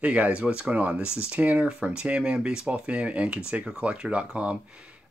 Hey guys, what's going on? This is Tanner from Tanman Baseball Fan and CansecoCollector.com.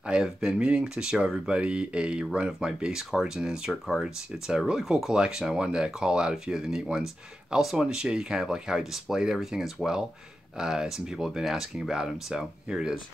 I have been meaning to show everybody a run of my base cards and insert cards. It's a really cool collection. I wanted to call out a few of the neat ones. I also wanted to show you kind of like how I displayed everything as well. Uh, some people have been asking about them, so here it is.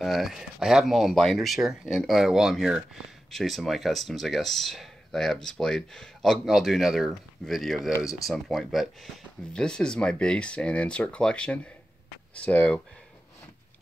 Uh, I have them all in binders here, and uh, while I'm here, show you some of my customs, I guess. I have displayed. I'll, I'll do another video of those at some point, but this is my base and insert collection. So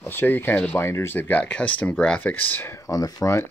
I'll show you kind of the binders. They've got custom graphics on the front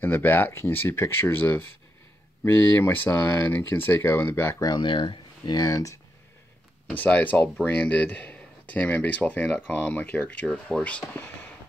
and the back. You see pictures of me and my son and Canseco in the background there. And on the side it's all branded. TanmanBaseballFan.com, my caricature of course.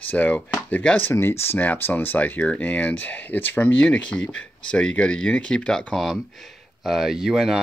So they've got some neat snaps on the side here, and it's from Unikeep. So you go to unikeep.com, uh, U-N-I-K-E-E-P.com,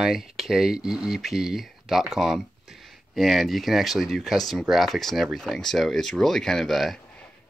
and you can actually do custom graphics and everything. So it's really kind of a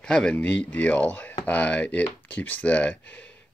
kind of a neat deal. Uh, it keeps the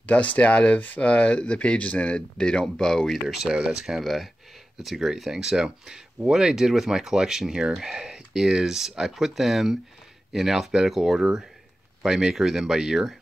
dust out of uh, the pages, and it, they don't bow either. So that's kind of a that's a great thing. So what I did with my collection here is I put them in alphabetical order by maker then by year.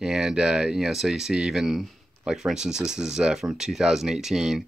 And, uh, you know, so you see even, like for instance, this is uh, from 2018.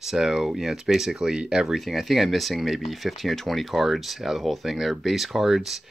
So, you know, it's basically everything. I think I'm missing maybe 15 or 20 cards out of the whole thing. There are base cards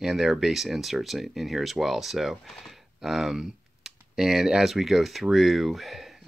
and there are base inserts in, in here as well. So, um, and as we go through,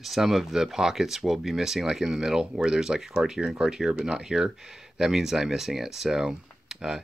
some of the pockets will be missing like in the middle where there's like a card here and card here, but not here. That means I'm missing it. So, uh,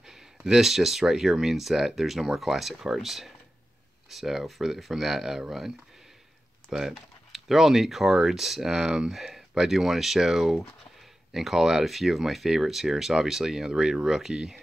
this just right here means that there's no more classic cards. So for the, from that uh, run. But they're all neat cards. Um, but I do want to show and call out a few of my favorites here. So obviously, you know, the Rated Rookie.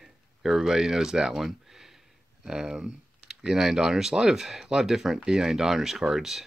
Everybody knows that one. Um, 89 Donruss. A lot of a lot of different 89 Donruss cards.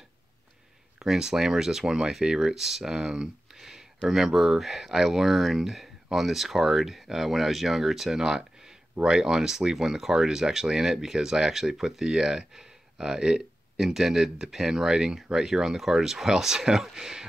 Grand Slammers, that's one of my favorites. Um, I remember I learned on this card uh, when I was younger to not write on a sleeve when the card is actually in it because I actually put the uh, uh, it indented the pen writing right here on the card as well. So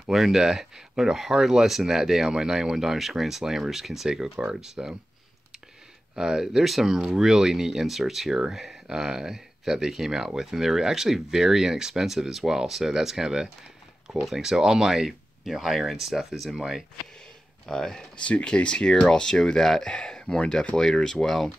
learned a learned a hard lesson that day on my 91 Donruss Grand Slammers Canseco cards. So uh, there's some really neat inserts here uh, that they came out with, and they're actually very inexpensive as well. So that's kind of a cool thing. So all my you know higher end stuff is in my uh, suitcase here. I'll show that more in depth later as well.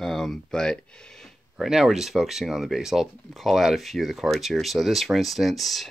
Um, but right now we're just focusing on the base. I'll call out a few of the cards here. So this, for instance,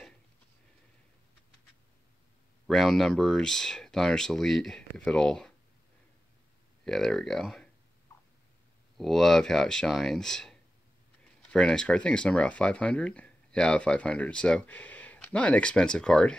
round numbers, Donruss Elite, if it'll, yeah, there we go. Love how it shines. Very nice card. I think it's number out 500. Yeah, 500. So not an expensive card.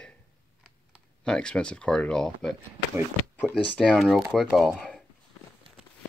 Not expensive card at all, but let me put this down real quick. I'll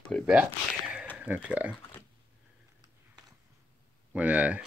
put it back. Okay. I'm gonna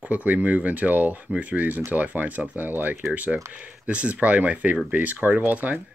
quickly move until move through these until I find something I like here. So this is probably my favorite base card of all time.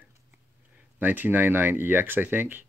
1999 EX, I think.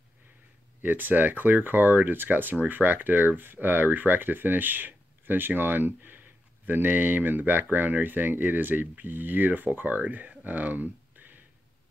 It's a clear card. It's got some refractive uh, refractive finish finishing on the name and the background and everything. It is a beautiful card. Um,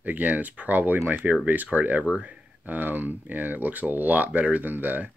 again, it's probably my favorite base card ever. Um, and it looks a lot better than the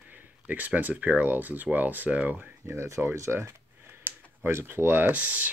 expensive parallels as well. So, you know, that's always a, always a plus.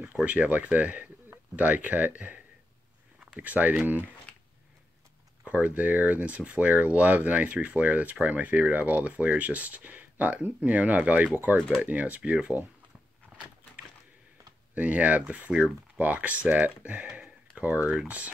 Of course, you have like the die cut, exciting card there. Then some Flair. Love the 93 Flair. That's probably my favorite out of all the Flairs. Just not, you know, not a valuable card, but, you know, it's beautiful. Then you have the Fleer box set cards.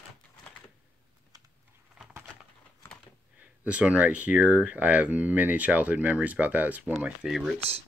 This one right here, I have many childhood memories about that. It's one of my favorites.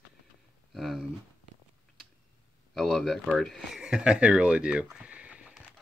Um, I love that card. I really do.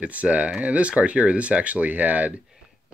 It's uh, and this card here, this actually had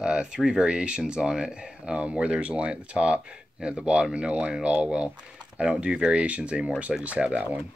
uh, three variations on it, um, where there's a line at the top and at the bottom and no line at all. Well, I don't do variations anymore, so I just have that one.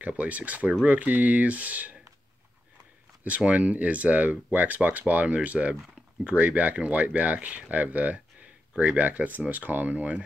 A couple A6 Fleer rookies. This one is a wax box bottom. There's a gray back and white back. I have the gray back. That's the most common one.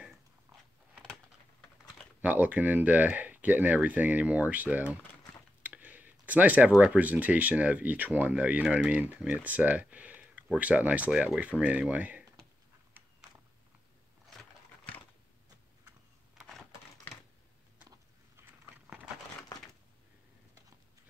Not looking into getting everything anymore, so It's nice to have a representation of each one, though. You know what I mean? I mean, it's uh, works out nicely that way for me, anyway.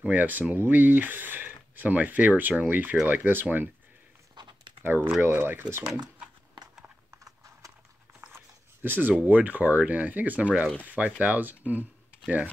we have some leaf. Some of my favorites are in leaf here, like this one. I really like this one. This is a wood card, and I think it's numbered out of 5,000. Yeah, and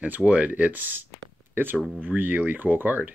it's wood. It's it's a really cool card.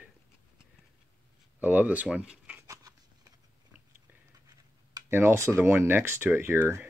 I love this one. And also the one next to it here.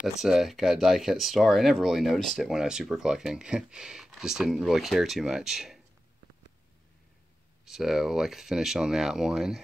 That's a, got a die cut star. I never really noticed it when I was super collecting. Just didn't really care too much. So like the finish on that one.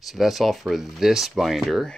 So that's all for this binder.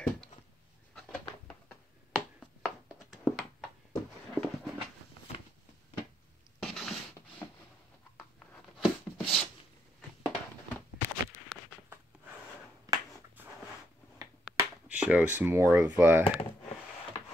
Show some more of uh,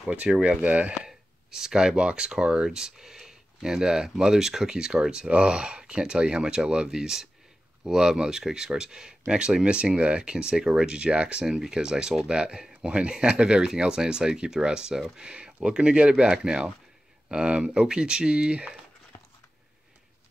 what's here. We have the Skybox cards and uh, Mother's Cookies cards. Oh, can't tell you how much I love these. Love Mother's Cookies cards. I'm actually missing the Canseco Reggie Jackson because I sold that one out of everything else. And I decided to keep the rest. So looking to get it back now. Um, OPC,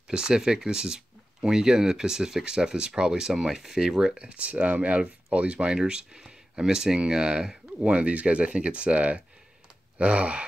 Pacific. This is when you get into the Pacific stuff. This is probably some of my favorites um, out of all these binders. I'm missing uh, one of these guys. I think it's uh, uh,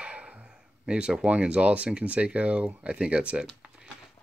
maybe it's a Juan Gonzalez and Canseco. I think that's it.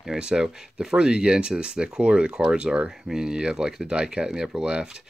Anyway, so the further you get into this, the cooler the cards are. I mean, you have like the die cut in the upper left.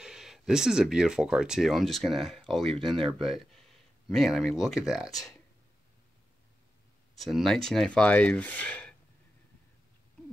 This is a beautiful card too. I'm just gonna, I'll leave it in there, but man, I mean, look at that. It's a 1995.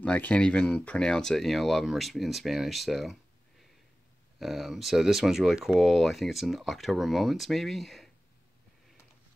I can't even pronounce it. You know, a lot of them are in Spanish, so. Um, so this one's really cool. I think it's in October Moments, maybe.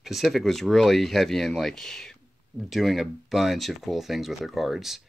Pacific was really heavy in like doing a bunch of cool things with their cards.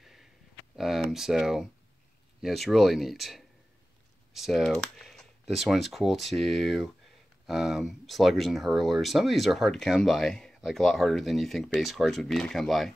Um, so, yeah, it's really neat. So, this one's cool too. Um, sluggers and hurlers. Some of these are hard to come by, like a lot harder than you think base cards would be to come by.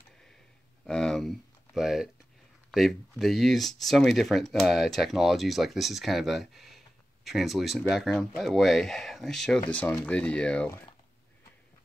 Um, but they've they used so many different uh, technologies. Like this is kind of a translucent background. By the way, I showed this on video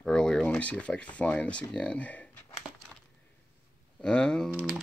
earlier. Let me see if I can find this again. Um,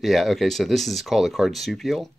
Yeah, okay, so this is called a Cardsupial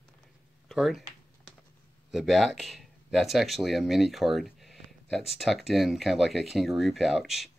card. The back, that's actually a mini card that's tucked in kind of like a kangaroo pouch.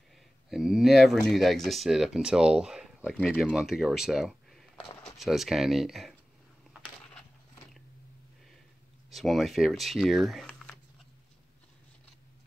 I never knew that existed up until like maybe a month ago or so. So that's kind of neat. It's one of my favorites here.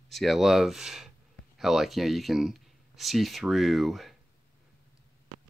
See, I love how like, you know, you can see through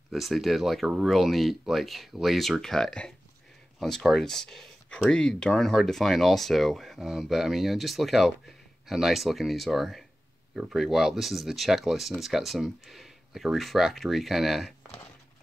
this. They did like a real neat like laser cut on this card. It's pretty darn hard to find also. Um, but I mean, you know, just look how, how nice looking these are. They were pretty wild. This is the checklist and it's got some like a refractory kind of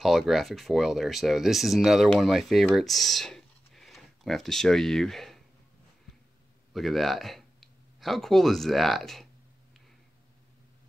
holographic foil there. So this is another one of my favorites. I have to show you. Look at that. How cool is that?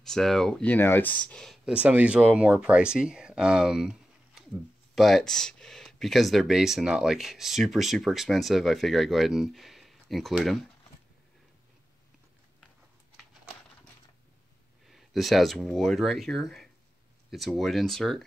So, you know, it's some of these are a little more pricey. Um, but because they're base and not like super, super expensive, I figure I go ahead and include them. This has wood right here. It's a wood insert.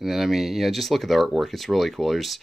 And then, I mean, you know, just look at the artwork. It's really cool. There's,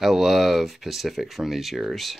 I love Pacific from these years.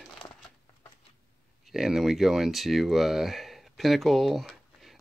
Okay, and then we go into uh, Pinnacle.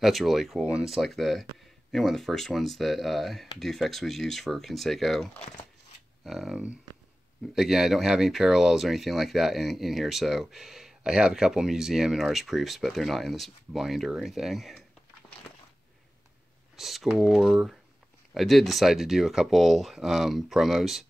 That's really cool. And it's like the, know, one of the first ones that uh, Dufex was used for Canseco. Um, again, I don't have any parallels or anything like that in, in here, so I have a couple museum and artist proofs, but they're not in this binder or anything. Score. I did decide to do a couple um, promos.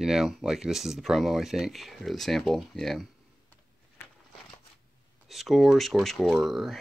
You know, like this is the promo, I think, or the sample. Yeah. Score, score, score.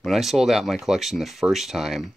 When I sold out my collection the first time,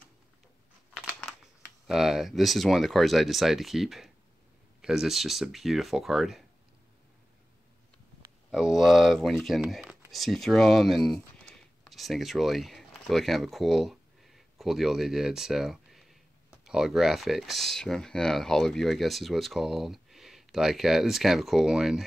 uh, this is one of the cards I decided to keep because it's just a beautiful card. I love when you can see through them and just think it's really, really kind of a cool, cool deal they did. So holographics, uh, hollow view, I guess is what it's called. Die cut. This is kind of a cool one.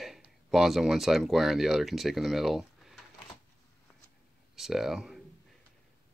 Bonds on one side, McGwire on the other, Canseco in the middle. So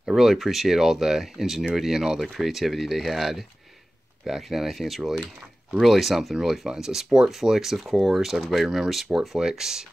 I really appreciate all the ingenuity and all the creativity they had back then. I think it's really, really something really fun. So Sportflics, of course. Everybody remembers Sportflics.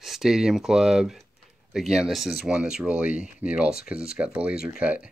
Stadium Club. Again, this is one that's really neat also because it's got the laser cut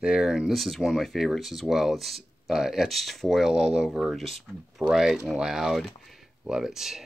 there. And this is one of my favorites as well. It's uh, etched foil all over, just bright and loud. Love it.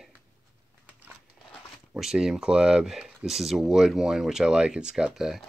More Stadium Club. This is a wood one, which I like. It's got the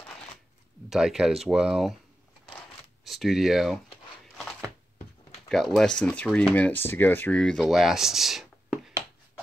die cut as well. Studio. Got less than three minutes to go through the last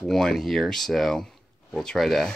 one here, so we'll try to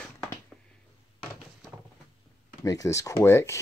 make this quick.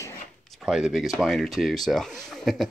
It's probably the biggest binder too, so.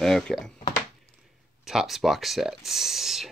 okay. Topps box sets.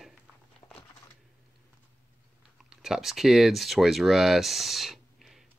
Topps Kids, Toys R Us,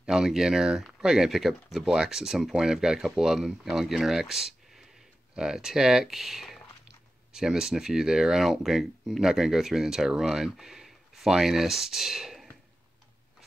Allen Ginter. Probably going to pick up the blacks at some point. I've got a couple of them. Allen Ginter X. Uh, Tech. See, I'm missing a few there. I don't going not going to go through the entire run. Finest.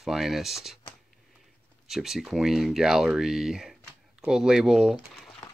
Finest. Gypsy Queen, Gallery, Gold Label.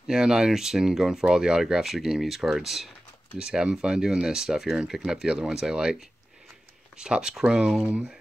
Yeah, not interested in going for all the autographs or game use cards. Just having fun doing this stuff here and picking up the other ones I like. Topps Chrome.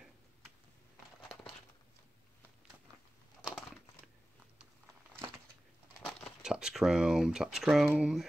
Topps Chrome, Topps Chrome.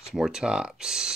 Some more Topps.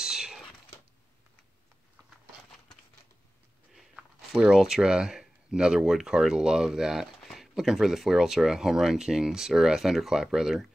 Fleer Ultra, another wood card, love that. Looking for the Fleer Ultra Home Run Kings, or uh, Thunderclap rather.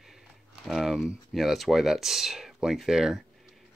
Um, yeah, that's why that's blank there.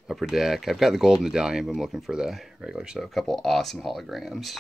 Upper Deck. I've got the gold medallion, but I'm looking for the regular. So a couple awesome holograms.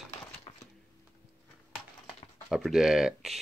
Upper Deck.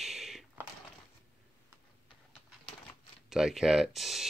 Die cut.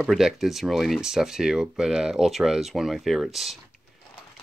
Upper Deck did some really neat stuff too, but uh, Ultra is one of my favorites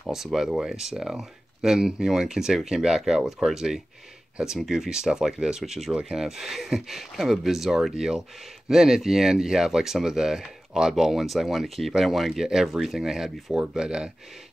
also, by the way. So then, you know, when Canseco came back out with cards, they had some goofy stuff like this, which is really kind of kind of a bizarre deal. And then at the end, you have like some of the oddball ones I wanted to keep. I didn't want to get everything I had before, but uh,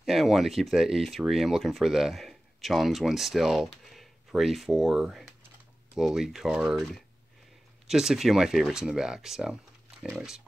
yeah, I wanted to keep that A3. I'm looking for the Chong's one still for 84, little league card. Just a few of my favorites in the back. So, anyways.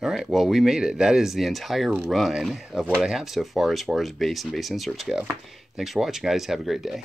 All right, well, we made it. That is the entire run of what I have so far as far as base and base inserts go. Thanks for watching, guys. Have a great day.